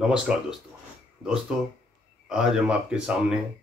नमस्कार दोस्तों। दोस्तों, आज हम आपके सामने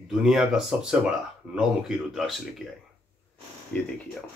दुनिया का सबसे बड़ा नौमुखी रुद्राक्ष लेके आए ये देखिए आप।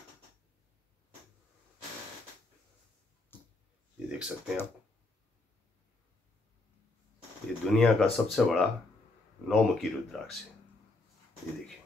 ये देख सकते हैं आप। ये दुनिया का सबसे बड़ा नौमुखी रुद्राक्ष है। ये देखिए।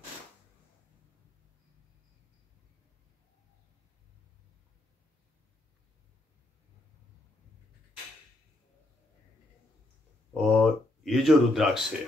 और ये जो रुद्राक्ष है,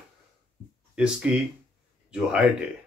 इसकी जो हाइट है,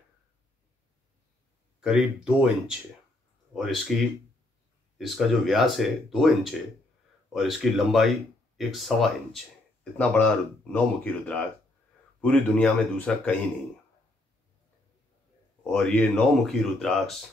करीब दो इंच है। और इसकी, इसका जो व्यास है दो इंच है और इसकी लंबाई एक सवा इंच है। इतना बड़ा नौमुखी रुद्राक्ष पूरी दुनिया में दूसरा कहीं नहीं और ये नौमुखी रुद्राक्ष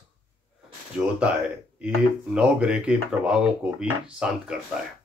जो होता है, ये नौ ग्रह के प्रभावों को भी शांत करता है।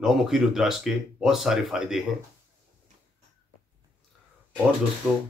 नौमुखी रुद्राक्ष के बहुत सारे फ़ायदे हैं। और दोस्तों